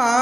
ആ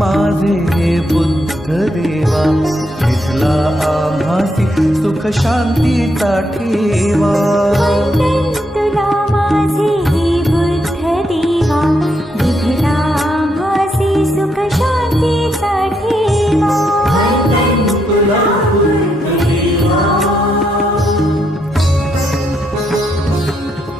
मा देवा दिसला आभासी सुख शांतीचा ठेवा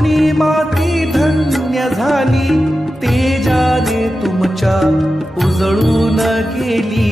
माती धन्य झाली तेजाने तुमच्या उजळून गेली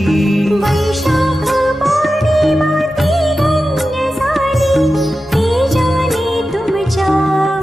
तेजाने तुमच्या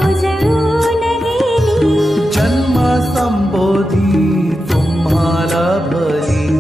उजळून गेली जन्म संबोधी तुम्हाला भरी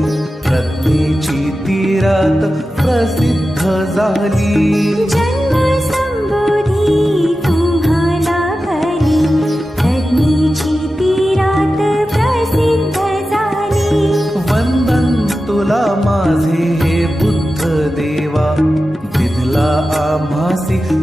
प्रत्येची तीरथ प्रसिद्ध झाली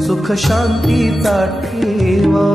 सुख शांति ताठेवा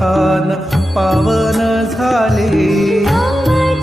पावन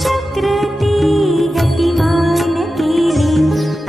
चक्रती गति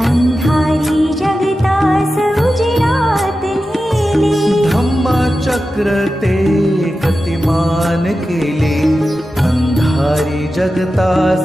अधारी जगतास उजरात् धमचक्रते गतिमान केले अंधारी जगतास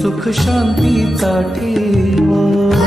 सुख शांतीचा ठेवा